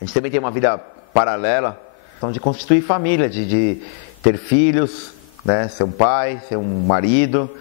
A gente também tem uma vida paralela, então de constituir família, de, de ter filhos, né? ser um pai, ser um marido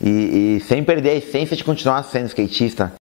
e, e sem perder a essência de continuar sendo skatista.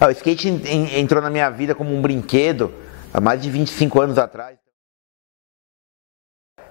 Ah, o skate entrou na minha vida como um brinquedo há mais de 25 anos atrás.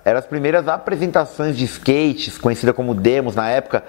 Eram as primeiras apresentações de skates, conhecida como demos na época,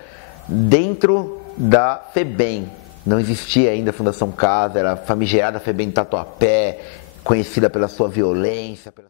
dentro da FEBEM. Não existia ainda a Fundação Casa, era famigerada FEBEM Tatuapé, conhecida pela sua violência. Pela...